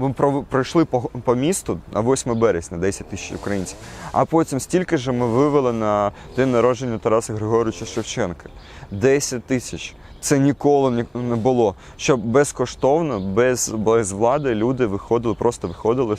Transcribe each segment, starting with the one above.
ми пройшли по, по місту на 8 березня, 10 тисяч українців. А потім стільки ж ми вивели на день народження Тараса Григоровича Шевченка. 10 тисяч. Це ніколи не було. Щоб безкоштовно, без, без влади люди виходили, просто виходили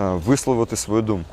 е, висловити свою думку.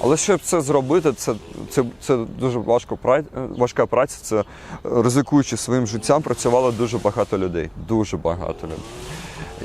Але щоб це зробити, це, це, це дуже важко пра- важка праця. Це е, ризикуючи своїм життям, працювало дуже багато людей. Дуже багато людей.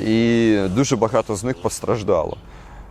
І дуже багато з них постраждало.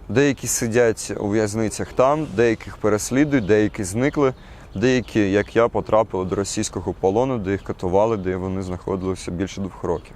Деякі сидять у в'язницях там, деяких переслідують, деякі зникли, деякі, як я, потрапили до російського полону, де їх катували, де вони знаходилися більше двох років.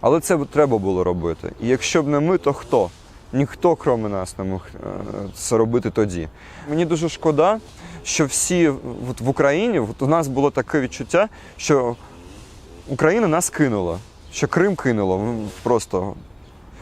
Але це треба було робити. І якщо б не ми, то хто? Ніхто, крім нас, не мог е, це робити тоді. Мені дуже шкода, що всі от в Україні, от у нас було таке відчуття, що Україна нас кинула, що Крим кинуло. Просто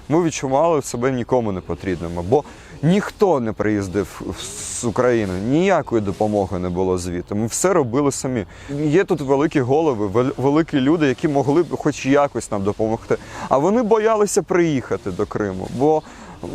ми відчували себе нікому не потрібними, бо ніхто не приїздив з України, ніякої допомоги не було звідти. Ми все робили самі. Є тут великі голови, великі люди, які могли б хоч якось нам допомогти. А вони боялися приїхати до Криму, бо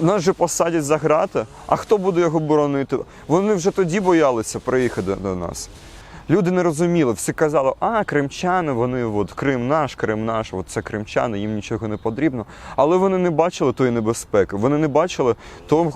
нас же посадять за грати. А хто буде його боронити? Вони вже тоді боялися приїхати до нас. Люди не розуміли, всі казали, а кримчани, вони от Крим наш, Крим наш, от це кримчани, їм нічого не потрібно. Але вони не бачили тої небезпеки. Вони не бачили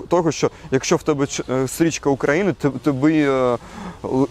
того, що якщо в тебе е, стрічка України, тобі е,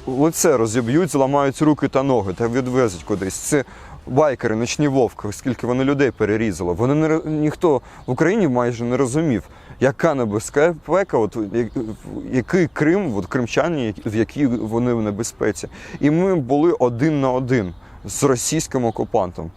лице розіб'ють, зламають руки та ноги та відвезуть кудись. Це байкери, ночні вовки, скільки вони людей перерізали. Вони не ніхто в Україні майже не розумів, яка небезпека, от я- який Крим, от кримчані, в якій вони в небезпеці. І ми були один на один з російським окупантом.